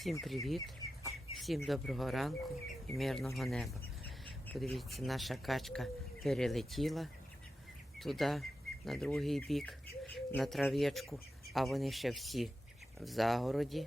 Всім привіт, всім доброго ранку і мирного неба. Подивіться, наша качка перелетіла туди, на другий бік, на трав'ячку, а вони ще всі в загороді.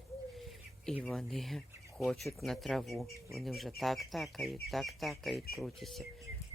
І вони хочуть на траву. Вони вже так такають, так такають, крутяться,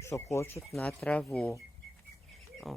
що хочуть на траву. О.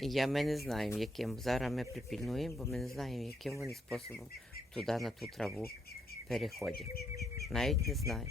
І я, ми не знаємо, яким. Зараз ми припільнуємо, бо ми не знаємо, яким вони способом туди на ту траву переходять. Навіть не знаю.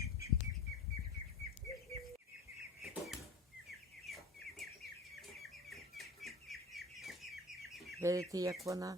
Видите, як вона,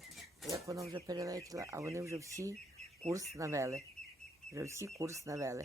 як вона вже перелетіла, а вони вже всі курс навели. Вже всі курс навели.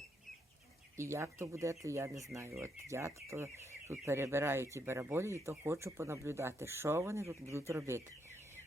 І як то буде, то я не знаю. От я то тут перебираю ті бараболі і то хочу понаблюдати, що вони тут будуть робити,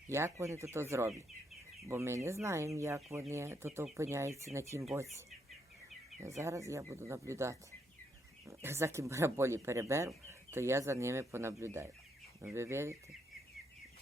як вони то, то зроблять. Бо ми не знаємо, як вони тут опиняються на тім боці. Зараз я буду наблюдати. За ким бараболі переберу, то я за ними понаблюдаю. Ви вірите?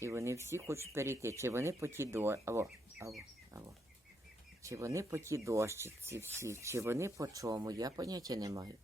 І вони всі хочуть перейти. Чи вони по ті до... Аво, аво, аво. Чи вони по ті дощиці всі, чи вони по чому, я поняття не маю.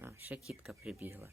А, ще кітка прибігла.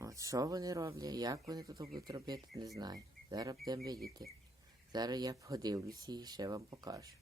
От що вони роблять, як вони тут будуть робити, не знаю. Зараз будемо видіти. Зараз я подивлюся і ще вам покажу.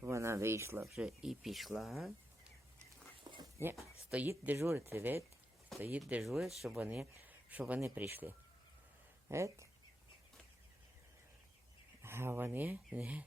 Вона вийшла вже і пішла. Ні, стоїть дежурить, видите? Стоїть дежурить, щоб вони, щоб вони прийшли. Видите? А вони не,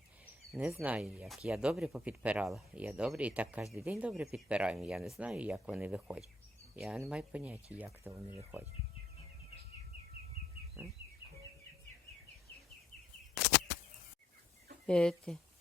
не знаю як. Я добре попідпирала. Я добре і так кожен день добре підпираю. Я не знаю, як вони виходять. Я не маю поняття, як то вони виходять. М?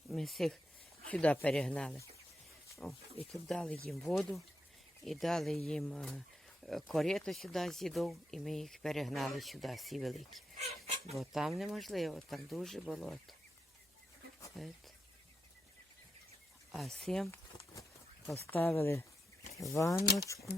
Ми всіх сюди перегнали. О, і тут дали їм воду, і дали їм е, корито сюди з'їдов, і ми їх перегнали сюди, всі великі. Бо там неможливо, там дуже болото. А сім поставили ванночку.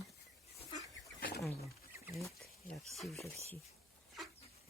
Як всі вже всі.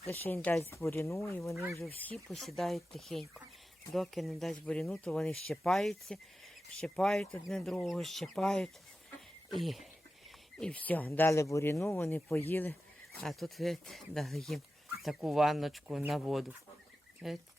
Лише дасть буріну, і вони вже всі посідають тихенько. Доки не дасть буріну, то вони щепаються, щепають одне другого, щепають. І, і все, дали буріну, вони поїли, а тут видите, дали їм таку ванночку на воду. Видите?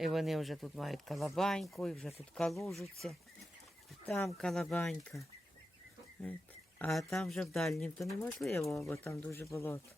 І вони вже тут мають калабаньку, і вже тут калужуться. І там калабанька. А там вже в дальнім то неможливо, бо там дуже болото.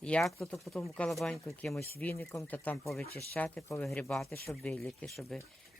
Як то, то потім калабаньку якимось віником, то там повичищати, повигрібати, щоб виліти, щоб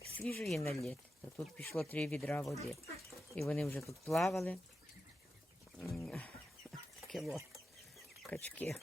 свіжої налити. То тут пішло три відра води. І вони вже тут плавали. Таке во, качки.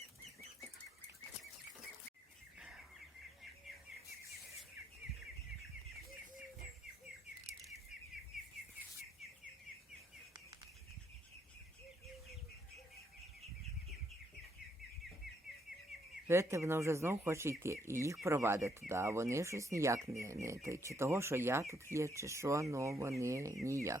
Видите, вона вже знов хоче йти і їх провадить туди, а вони щось ніяк не, не чи того, що я тут є, чи що, ну вони ніяк.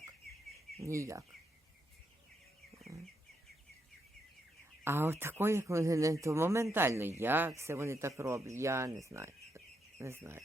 Ніяк. А от такої, як вони, то моментально, як це вони так роблять, я не знаю. Не знаю.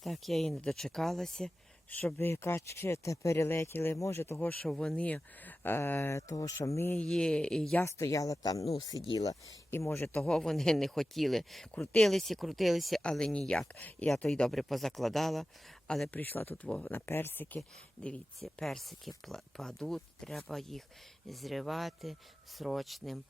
Так, я і не дочекалася, щоб качки та перелетіли. Може, того, що вони, е, того, що ми є, і я стояла там, ну, сиділа. І може, того вони не хотіли. Крутилися, крутилися, але ніяк. Я то й добре позакладала, але прийшла тут на персики. Дивіться, персики падуть, треба їх зривати срочним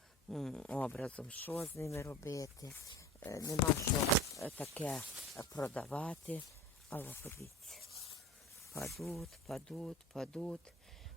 образом. Що з ними робити? Е, Нема що е, таке продавати. Але подивіться. Падуть, падуть, падуть.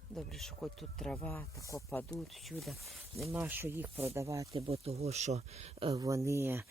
Добре, що хоч тут трава, тако падуть всюди. Нема що їх продавати, бо того, що е, вони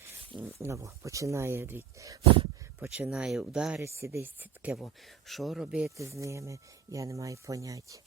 ну, починає, починає ударитися десь таке, во, що робити з ними, я не маю поняття.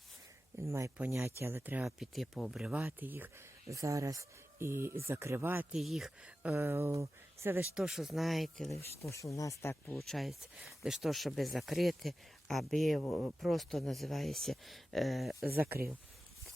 Не маю поняття, але треба піти пообривати їх зараз і закривати їх. Е, Це лише то, що знаєте, лише то, що у нас так виходить, лише то, щоб закрити, аби просто називається е, закрив.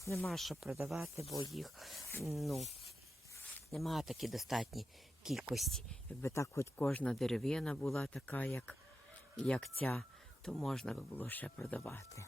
Нема що продавати, бо їх ну, нема такі достатні кількості. Якби так хоч кожна деревина була така, як, як ця, то можна би було ще продавати.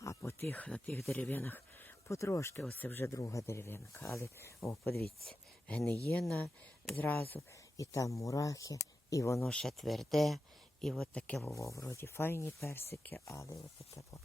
А по тих, на тих деревинах потрошки, оце вже друга деревинка. Але о, подивіться, гниєна зразу, і там мурахи, і воно ще тверде, і от таке воно, вроді файні персики, але от таке во,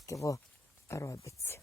таке во робиться.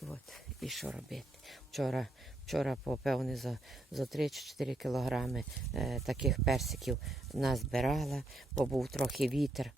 От, і що робити? Вчора, вчора попевне, за, за 3-4 кілограми е, таких персиків назбирала, бо був трохи вітер.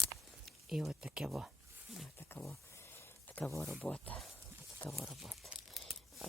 І от таке во, така во робота. Така робота.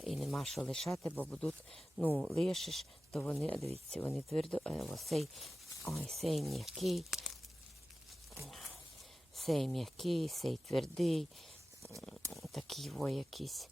І нема що лишати, бо будуть, ну, лишиш, то вони, дивіться, вони твердо, е, ось цей, ой, цей м'який, цей м'який, цей твердий, такий во якийсь.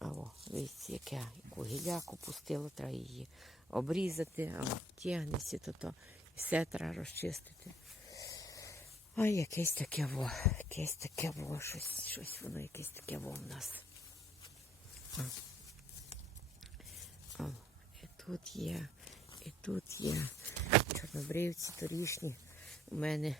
А о, дивіться, яке, яку гіляку пустило, треба її обрізати, а тягнеться, то то все треба розчистити. А якесь таке во, якесь таке во, щось, щось воно якесь таке во в нас. А. О, і тут є, і тут є чорнобривці торішні. У мене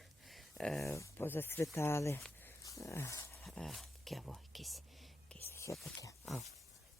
е, позацвітали. Е, е, якесь, якесь все таке. А,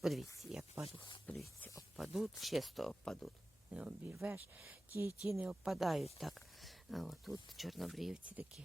подивіться, як падуть, подивіться, обпадуть, чисто обпадуть. Не обірвеш, ті, ті не обпадають так. А от тут чорнобривці такі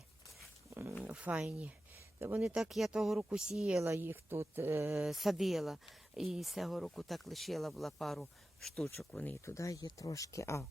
файні. Та вони так, я того року сіяла їх тут, е, садила. І цього року так лишила була пару штучок. Вони туди є трошки. А,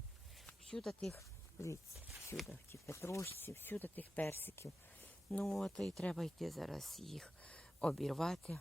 всюди тих, дивіться, всюди ті петрушці, всюди тих персиків. Ну, от і треба йти зараз їх обірвати,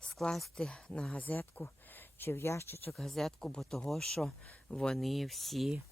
скласти на газетку чи в ящичок газетку, бо того, що вони всі,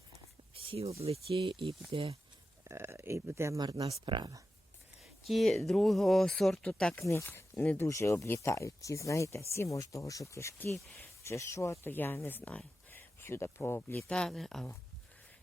всі облеті і буде, е, і буде марна справа. Ті другого сорту так не, не дуже облітають. Ті, знаєте, всі, може, того, що тяжкі чи що, то я не знаю. Всюди пооблітали, а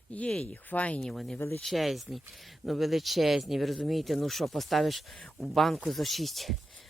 є їх, файні вони, величезні. Ну, величезні, ви розумієте, ну що, поставиш у банку за шість,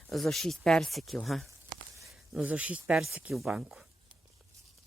за шість персиків, га? Ну, за шість персиків в банку.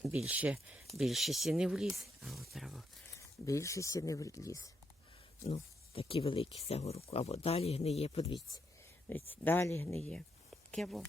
Більше, більше сі не вліз. А от треба. Більше сі не вліз. Ну, такі великі цього року. Або далі гниє, подивіться. Дивіться, Далі гниє. Кево.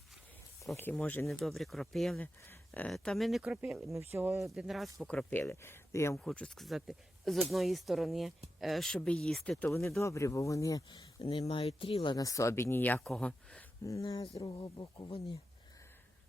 Трохи, може, недобре кропили. Е, Та ми не кропили, ми всього один раз покропили. То я вам хочу сказати, з одної сторони, е, щоб їсти, то вони добрі, бо вони не мають тріла на собі ніякого. На з другого боку вони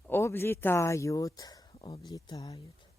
облітають, облітають.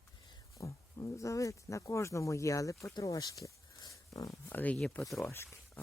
О, ну, завит на кожному є, але потрошки. Але є потрошки. О.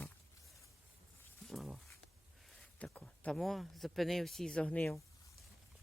О. Тако. Тамо зупинився і зогнив.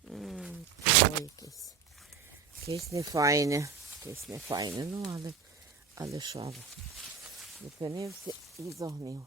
М, тако якесь. Нефайне. Якесь нефайне. Ну, але, але що? Зупинився і зогнив.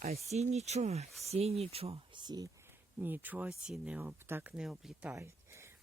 А сі нічого, сі нічого, сі нічого, сі не об, так не облітають.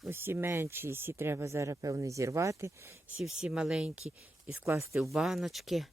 Ну, сі менші, сі треба зараз, певно, зірвати, сі всі маленькі, і скласти в баночки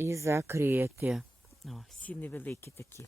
і закрити. О, сі невеликі такі.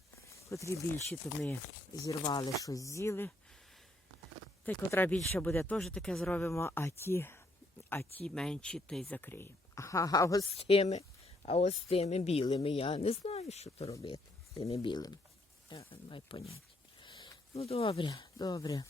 Котрі більші, то ми зірвали, щось з'їли. Та й котра більше буде, теж таке зробимо, а ті, а ті менші, то й закриємо. А, ось тими, а ось тими білими я не знаю, що то робити з тими білими. Я не маю поняття. Ну, добре, добре.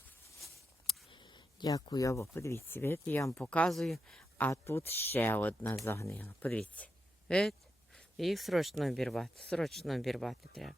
Дякую, або подивіться, видите, я вам показую, а тут ще одна загнила. Подивіться. Видите? Їх срочно обірвати, срочно обірвати треба.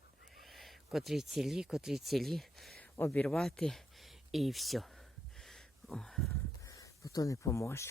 Котрі цілі, котрі цілі, обірвати і все. О, бо то не поможе.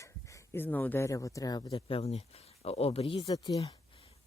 І знову дерево треба буде, певне, обрізати,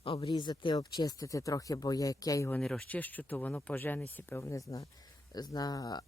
обрізати, обчистити трохи, бо як я його не розчищу, то воно поженеться, певне, зна, зна,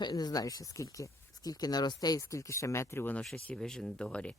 не знаю, ще скільки, скільки наросте і скільки ще метрів воно ще вижене догорі.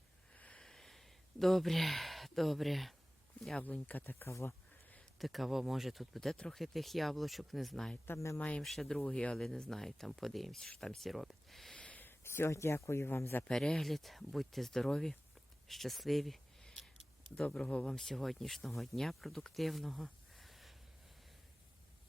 Добре, добре. Яблунька такава. Такава, може, тут буде трохи тих яблучок, не знаю. Там ми маємо ще другі, але не знаю. Там подивимося, що там всі роблять. Все, дякую вам за перегляд. Будьте здорові, щасливі. Доброго вам сьогоднішнього дня продуктивного.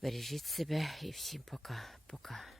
Бережіть себе і всім пока-пока.